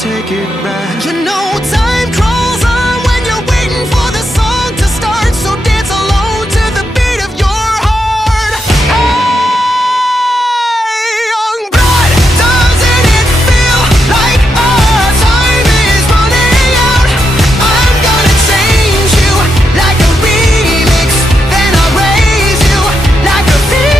take it back. You know